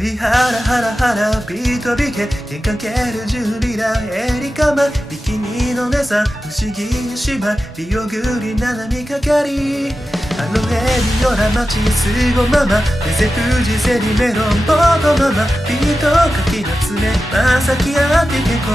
らビートビケ喧嘩けるジュリラエリカマビキニの姉さん不思議に姉妹リオグリななみかかりあのエリオラ街すごママデゼフジセリメロンボードママビートかき集めまさきあってけこ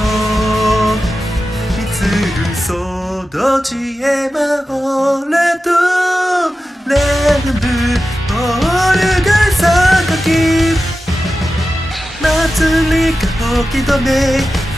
いつ嘘どちへまほれとりが吹き止め。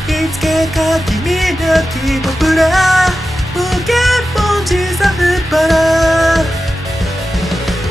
いつけか君の希望プラ無限本小さむばら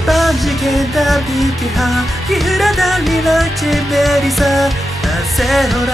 万次元だビケハイフラダリラチメリサ。ナセロラ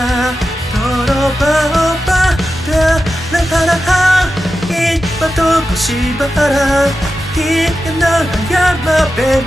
トロパオパ。ダラパラハイバトコシバラヒナラヤマベ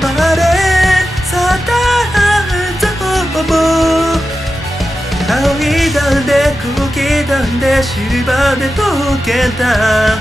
でシルバーで溶けた。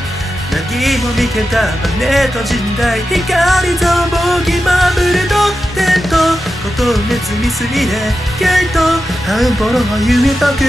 何も見けたバネと人体光ぞぼぎまぶれとテントこと熱みすぎでゲート。半ボロは夢パク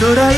空い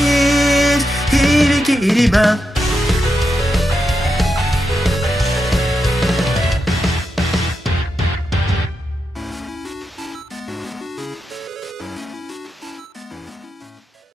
響き入りま